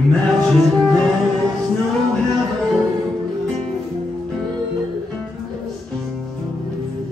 Imagine there's no heaven.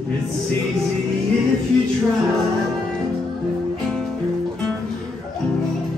It's easy if you try.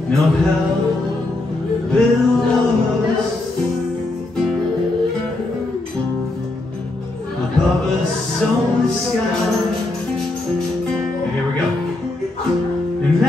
No hell.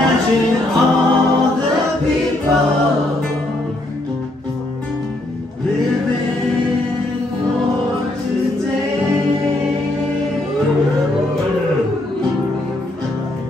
imagine all the people living for today.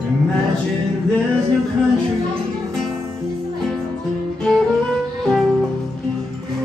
Imagine there's no country.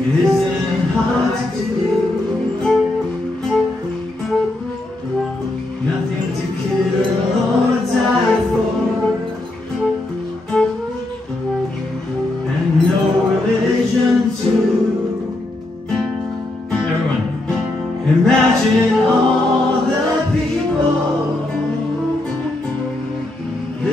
It isn't hard to do.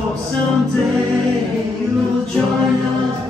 hope someday you'll join us.